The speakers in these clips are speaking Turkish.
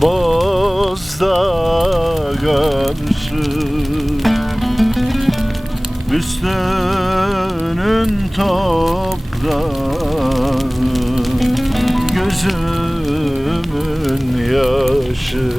bozda karşı Üstünün toprağı Gözümün yaşı.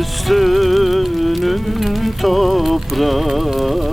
Üstünün toprağı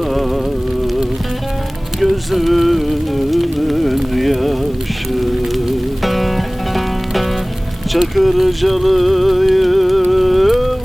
Çakırcalıyı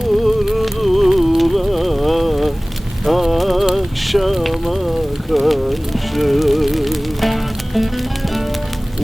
vurdular Akşama karşı.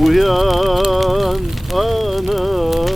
Uyan anam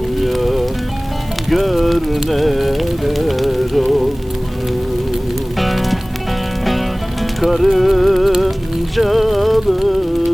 uyan Gör neler oldu Karıncalı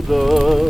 da başı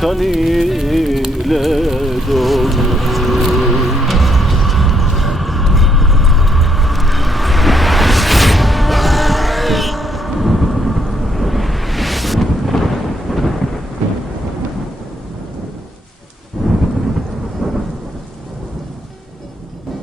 Kan ile doldu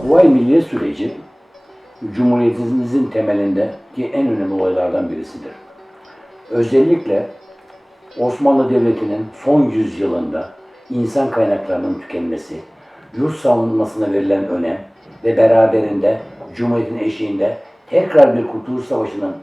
Kuvayi Milliye süreci Cumhuriyetimizin temelindeki en önemli olaylardan birisidir. Özellikle Osmanlı Devleti'nin son yüzyılında insan kaynaklarının tükenmesi, yurt savunmasına verilen önem ve beraberinde Cumhuriyet'in eşiğinde tekrar bir Kurtuluş Savaşı'nın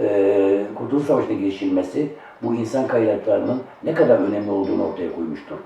e, Kurtuluş Savaşı'na girişilmesi bu insan kaynaklarının ne kadar önemli olduğunu ortaya koymuştur.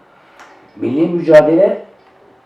Milli mücadele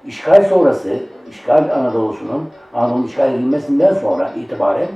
işgal sonrası, işgal Anadolu'sunun, Anadolu'nun işgal edilmesinden sonra itibaren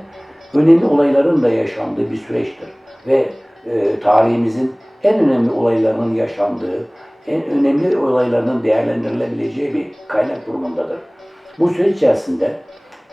önemli olayların da yaşandığı bir süreçtir. Ve e, tarihimizin en önemli olaylarının yaşandığı, en önemli olaylarının değerlendirilebileceği bir kaynak durumundadır. Bu süreç içerisinde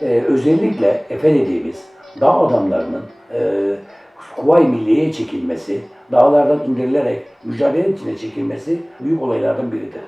e, özellikle Efe dediğimiz dağ adamlarının e, Kuvayi Milliye'ye çekilmesi, dağlardan indirilerek mücadele içine çekilmesi büyük olaylardan biridir.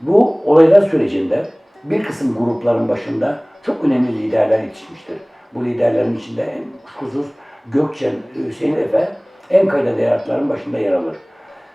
Bu olaylar sürecinde bir kısım grupların başında çok önemli liderler yetişmiştir. Bu liderlerin içinde en kuşkusuz Gökçen, Hüseyin Efe en kayda değerlerin başında yer alır.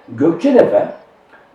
Gökçen Efe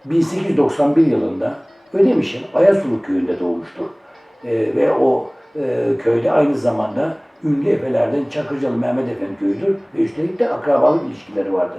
1891 yılında Ödemiş'in Ayasulu köyünde doğmuştur. Ee, ve o e, köyde aynı zamanda ünlü Efelerden Çakırcalı Mehmet Efe'nin köyüdür ve üstelik de akrabalık ilişkileri vardır.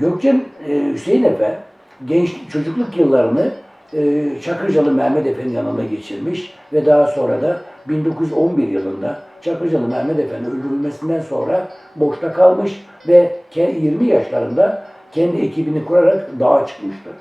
Gökçen e, Hüseyin Efe genç çocukluk yıllarını e, Çakırcalı Mehmet Efe'nin yanında geçirmiş ve daha sonra da 1911 yılında Çakırcalı Mehmet Efe'nin öldürülmesinden sonra boşta kalmış ve ke- 20 yaşlarında kendi ekibini kurarak dağa çıkmıştır.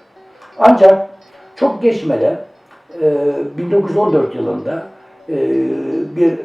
Ancak çok geçmeden e, 1914 yılında e, bir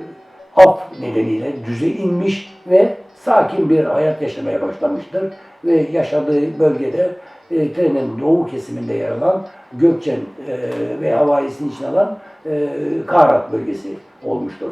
af nedeniyle düze inmiş ve sakin bir hayat yaşamaya başlamıştır. Ve yaşadığı bölgede e, trenin doğu kesiminde yer alan Gökçen e, ve havaisinin içine alan e, Karat bölgesi olmuştur.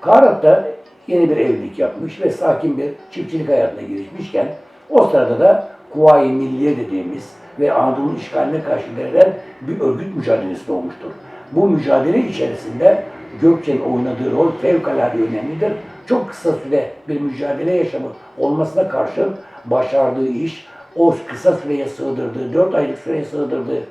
Karat'ta yeni bir evlilik yapmış ve sakin bir çiftçilik hayatına girişmişken o sırada da Kuvayi Milliye dediğimiz ve Anadolu işgaline karşı verilen bir örgüt mücadelesi doğmuştur. Bu mücadele içerisinde Gökçe'nin oynadığı rol fevkalade önemlidir. Çok kısa süre bir mücadele yaşamı olmasına karşın başardığı iş, o kısa süreye sığdırdığı, 4 aylık süreye sığdırdığı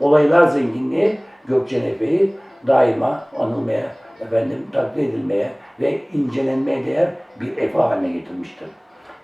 olaylar zenginliği Gökçen Efe'yi daima anılmaya, efendim takdir edilmeye ve incelenmeye değer bir Efe haline getirmiştir.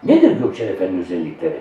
Nedir Gökçen Efe'nin özellikleri?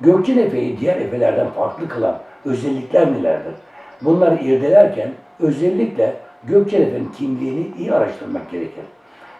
Gökçen Efe'yi diğer Efe'lerden farklı kılan özellikler nelerdir? Bunları irdelerken özellikle Gökçen Efe'nin kimliğini iyi araştırmak gerekir.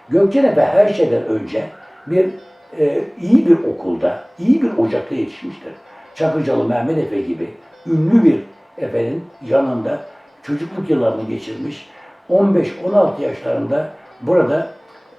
Gökçen Efe her şeyden önce bir e, iyi bir okulda, iyi bir ocakta yetişmiştir. Çakırcalı Mehmet Efe gibi ünlü bir efenin yanında çocukluk yıllarını geçirmiş. 15-16 yaşlarında burada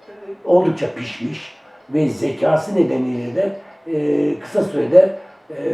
e, oldukça pişmiş ve zekası nedeniyle de e, kısa sürede e,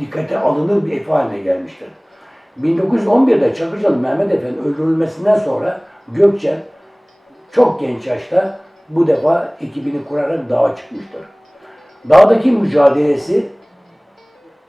dikkate alınır bir efe haline gelmiştir. 1911'de Çakırcalı Mehmet Efe'nin öldürülmesinden sonra Gökçen çok genç yaşta bu defa ekibini kurarak dağa çıkmıştır. Dağdaki mücadelesi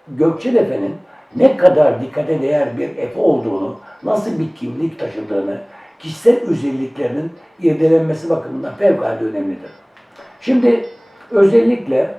Gökçen Efe'nin ne kadar dikkate değer bir Efe olduğunu, nasıl bir kimlik taşıdığını, kişisel özelliklerinin irdelenmesi bakımından fevkalade önemlidir. Şimdi özellikle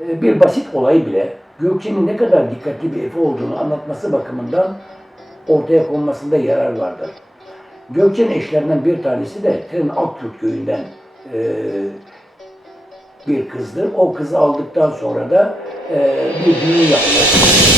e, bir basit olay bile Gökçe'nin ne kadar dikkatli bir Efe olduğunu anlatması bakımından ortaya konmasında yarar vardır. Gökçe'nin eşlerinden bir tanesi de Tren Akyurt köyünden e, bir kızdır. O kızı aldıktan sonra da e, bir düğün yapılır.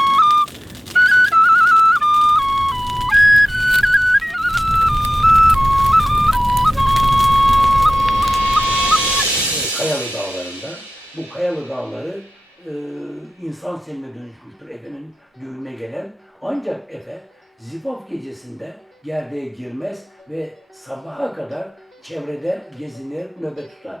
Sabaha kadar çevrede gezinir, nöbet tutar.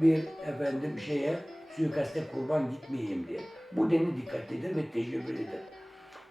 Bir efendim şeye suikaste kurban gitmeyeyim diye. Bu denli dikkatlidir ve tecrübelidir.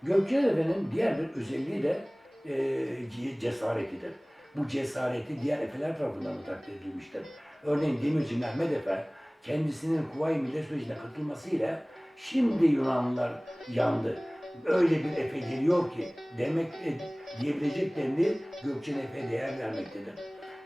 Gökçe Efe'nin diğer bir özelliği de e, cesaretidir. Bu cesareti diğer Efeler tarafından da takdir edilmiştir. Örneğin Demirci Mehmet Efe kendisinin Kuvayi Millet Sürecine katılmasıyla şimdi Yunanlılar yandı. Öyle bir Efe geliyor ki demek e, diyebilecek denli Gökçen Efe değer vermektedir.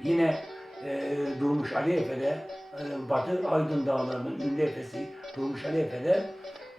Yine e, Durmuş Ali Efe'de e, Batı Aydın Dağları'nın ünlü Efesi Durmuş Ali Efe'de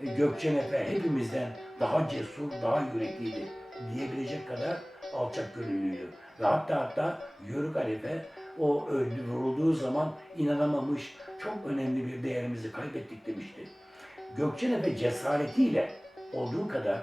e, Gökçen Efe hepimizden daha cesur, daha yürekliydi diyebilecek kadar alçak gönüllüydü. Ve hatta hatta Yörük Halife o öldü, vurulduğu zaman inanamamış, çok önemli bir değerimizi kaybettik demişti. Gökçen Efe cesaretiyle olduğu kadar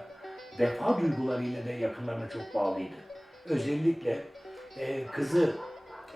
vefa duygularıyla da yakınlarına çok bağlıydı. Özellikle e, kızı,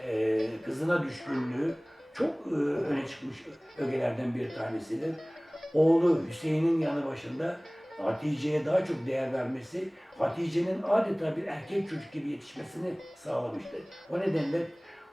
e, kızına düşkünlüğü çok e, öne çıkmış ögelerden bir tanesidir. Oğlu Hüseyin'in yanı başında Hatice'ye daha çok değer vermesi, Hatice'nin adeta bir erkek çocuk gibi yetişmesini sağlamıştı. O nedenle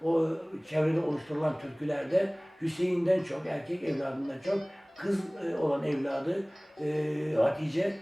o çevrede oluşturulan türkülerde Hüseyin'den çok, erkek evladından çok kız e, olan evladı e, Hatice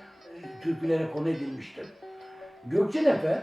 türkülere konu edilmiştir. Gökçen Efe,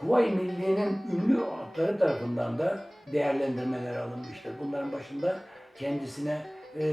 Kuvayi Milliye'nin ünlü atları tarafından da değerlendirmeler alınmıştır. Bunların başında kendisine, e,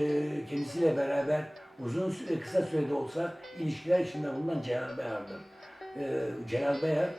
kendisiyle beraber uzun süre, kısa sürede olsa ilişkiler içinde bulunan Celal Beyar'dır. E, Celal Beyar,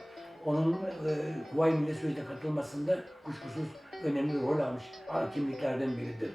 onun e, Kuvayi Millet Sürecine katılmasında kuşkusuz önemli rol almış hakimliklerden biridir.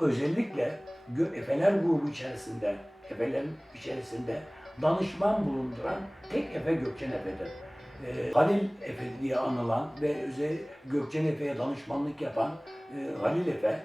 Özellikle Efeler grubu içerisinde, Efelerin içerisinde danışman bulunduran tek Efe Gökçen Efe'dir. E, Halil Efe diye anılan ve özel Gökçen Efe'ye danışmanlık yapan e, Halil Efe,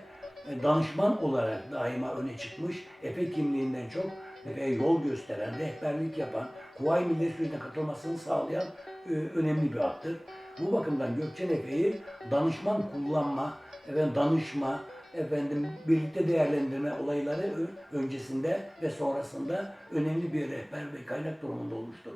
e, danışman olarak daima öne çıkmış, Efe kimliğinden çok Efe'ye yol gösteren, rehberlik yapan, Kuvayi Millet Sürecine katılmasını sağlayan e, önemli bir attır. Bu bakımdan Gökçen Efe'yi danışman kullanma, efendim danışma, efendim birlikte değerlendirme olayları öncesinde ve sonrasında önemli bir rehber ve kaynak durumunda olmuştur.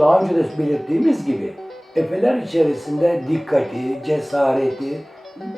Daha önce de belirttiğimiz gibi Efeler içerisinde dikkati, cesareti,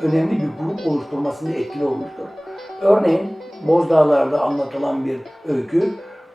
önemli bir grup oluşturmasında etkili olmuştur. Örneğin Bozdağlar'da anlatılan bir öykü,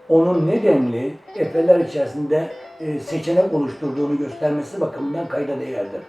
onun nedenli Efeler içerisinde e, seçenek oluşturduğunu göstermesi bakımından kayda değerdir.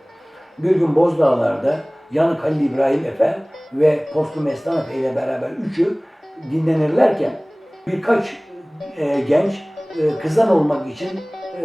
Bir gün Bozdağlar'da Yanık Halil İbrahim Efe ve Postu Mestan Efe ile beraber üçü dinlenirlerken birkaç e, genç e, kızan olmak için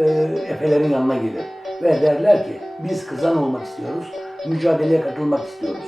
e, Efelerin yanına gelir. Ve derler ki biz kızan olmak istiyoruz, mücadeleye katılmak istiyoruz.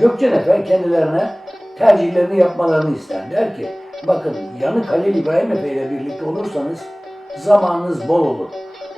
Gökçen Efe kendilerine tercihlerini yapmalarını ister. Der ki bakın Yanık Halil İbrahim Efe ile birlikte olursanız zamanınız bol olur.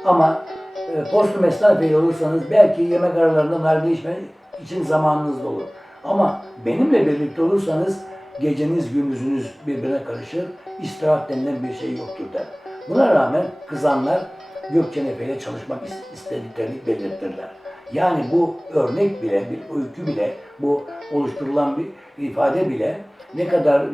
Ama e, Postu Mestan Efe ile olursanız belki yemek aralarında nargile içme için zamanınız da olur. Ama benimle birlikte olursanız geceniz gündüzünüz birbirine karışır, istirahat denilen bir şey yoktur der. Buna rağmen kızanlar Gökçen Efe çalışmak is- istediklerini belirtirler. Yani bu örnek bile, bir öykü bile, bu oluşturulan bir ifade bile ne kadar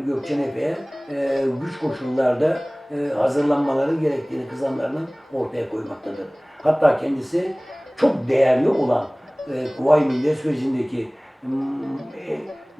Gökçen Efe'ye e, güç koşullarda e, hazırlanmaları gerektiğini kızanlarının ortaya koymaktadır. Hatta kendisi çok değerli olan e, Kuvayi Milliye sürecindeki e,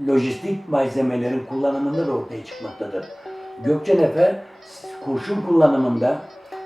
lojistik malzemelerin kullanımında da ortaya çıkmaktadır. Gökçen Efe kurşun kullanımında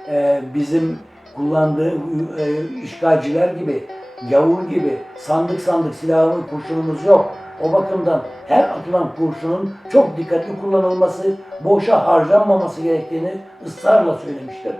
e, bizim kullandığı e, işgalciler gibi, gavur gibi sandık sandık silahımız, kurşunumuz yok. O bakımdan her atılan kurşunun çok dikkatli kullanılması, boşa harcanmaması gerektiğini ısrarla söylemiştir.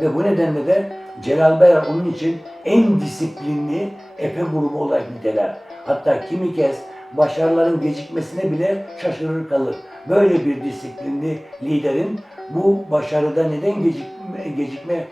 Ve bu nedenle de Celal Bayar onun için en disiplinli Efe grubu olarak niteler. Hatta kimi kez başarıların gecikmesine bile şaşırır kalır. Böyle bir disiplinli liderin bu başarıda neden gecikme, gecikme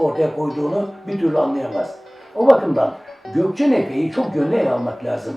ortaya koyduğunu bir türlü anlayamaz. O bakımdan Gökçen Efe'yi çok yönlü ele almak lazım.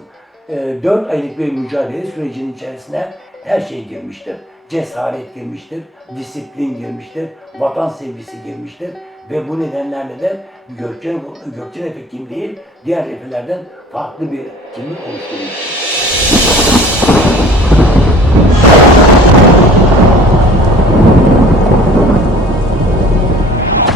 4 aylık bir mücadele sürecinin içerisine her şey girmiştir. Cesaret girmiştir, disiplin girmiştir, vatan sevgisi girmiştir ve bu nedenlerle de Gökçen, Gökçen Efe kimliği diğer Efe'lerden farklı bir kimlik oluşturmuştur.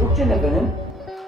Gökçen Efe'nin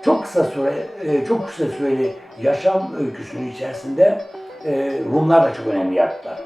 çok kısa süre, e, çok kısa süreli yaşam öyküsünün içerisinde e, Rumlar da çok önemli yaptılar.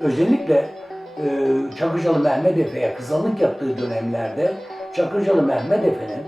Özellikle e, Çakırcalı Mehmet Efe'ye kızanlık yaptığı dönemlerde Çakırcalı Mehmet Efe'nin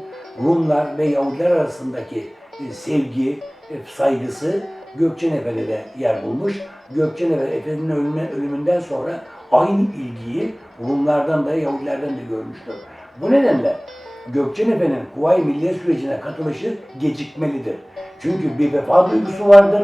Rumlar ve Yahudiler arasındaki e, sevgi, e, saygısı Gökçen Efe'de de yer bulmuş. Gökçen Efe, Efe'nin ölümünden, sonra aynı ilgiyi Rumlardan da Yahudilerden de görmüştür. Bu nedenle Gökçen Efe'nin Kuvayi Milliye sürecine katılışı gecikmelidir. Çünkü bir vefa duygusu vardır.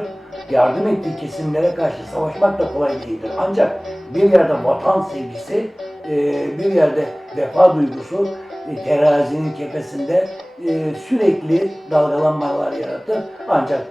Yardım ettiği kesimlere karşı savaşmak da kolay değildir. Ancak bir yerde vatan sevgisi, e, bir yerde vefa duygusu e, terazinin kefesinde e, sürekli dalgalanmalar yaratır. Ancak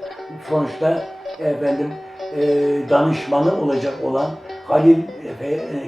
sonuçta efendim e, danışmanı olacak olan Halil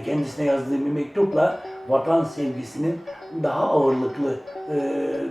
kendisine yazdığı bir mektupla vatan sevgisinin daha ağırlıklı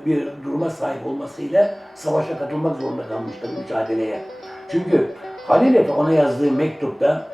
bir duruma sahip olmasıyla savaşa katılmak zorunda kalmıştır mücadeleye. Çünkü Halil Efe ona yazdığı mektupta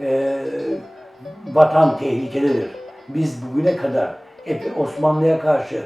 e, vatan tehlikededir. Biz bugüne kadar Osmanlı'ya karşı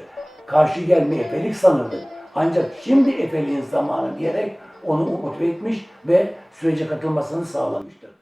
karşı gelmeyi Efelik sanırdık. Ancak şimdi Efeliğin zamanı diyerek onu motive etmiş ve sürece katılmasını sağlamıştır.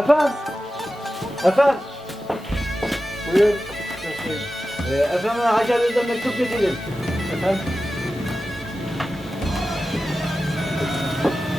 Efendim? Efendim? Buyur. Ee, efendim Hacı Ali'den mektup getirdim. Efendim?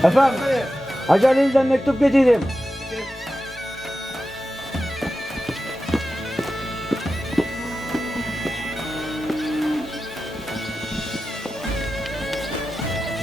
Efendim? Hacı Ali'den mektup getirdim.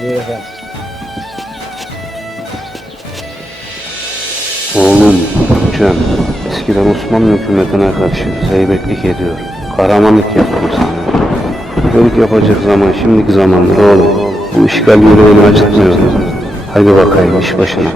Buyur efendim. Cem, eskiden Osmanlı hükümetine karşı zeybeklik ediyor. Kahramanlık yaptım sana. Kötülük yapacak zaman şimdiki zamandır oğlum. Bu işgal yüreğini acıtmıyor. Haydi bakayım iş başına.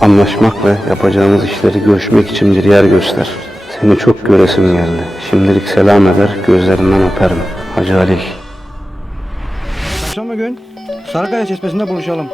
Anlaşmak ve yapacağımız işleri görüşmek için bir yer göster. Seni çok göresim geldi. Şimdilik selam eder, gözlerinden öperim. Hacı Halil. Akşam gün Sarıkaya Çeşmesi'nde buluşalım.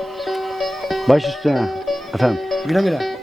Baş üstüne. Efendim. Güle güle.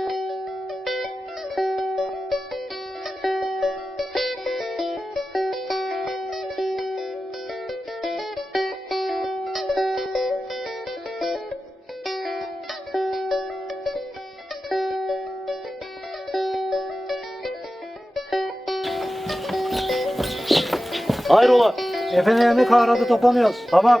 Hayrola? Efendim emri kahradı toplanıyoruz. Tamam.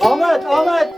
Ahmet, Ahmet.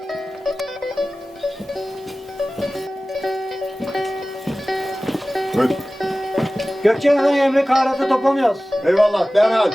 Gökçen efendim emri kahradı toplanıyoruz. Eyvallah derhal.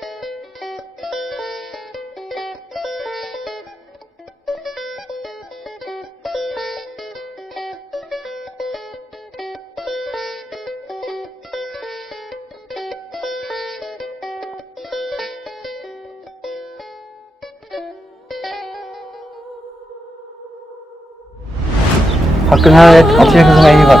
Hakkını helal et. Hatice kızına iyi bak.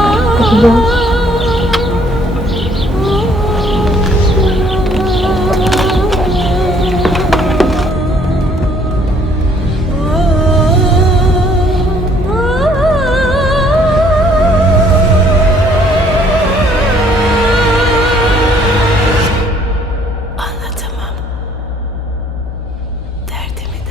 Anlatamam.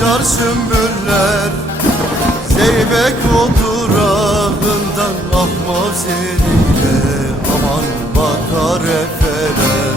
Açar sümbüller Zeybek oturağından akmaz eliyle Aman bakar efeler.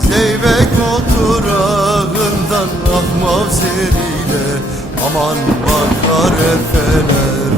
Zeybek oturağından akmaz eliyle Aman bakar efeler.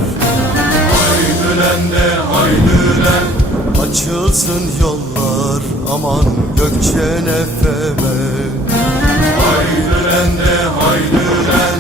Haydülen de haydülen. Açılsın yollar aman Gökçen efeme Haydülen de haydülen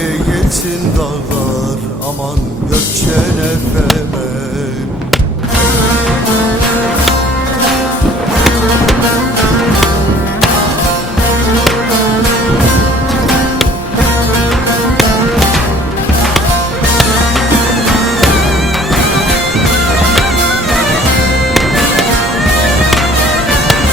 Eğilsin dağlar aman Gökçen efeme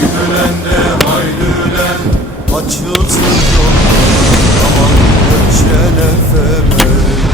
Haydülen de haydülen Açılsın yollar Aman gökçen efeme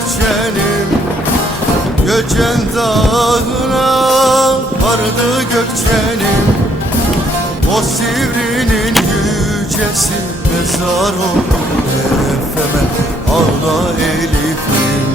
Gökçen'im Gökçen dağına vardı Gökçen'im. O sivrinin yücesi mezar oldu Efeme ağla Elif'im.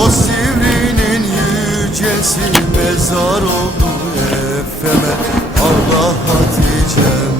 O sivrinin yücesi mezar oldu Efeme ağla Hatice'm.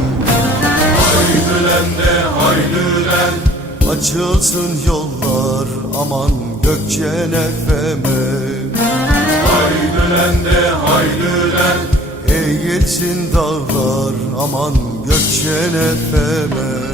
Haydülen de haydülen Açılsın yollar aman Gökçen efeme Haydülen de haydülen. Eğilsin dağlar aman Gökçen efeme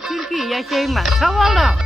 Tinggi yang.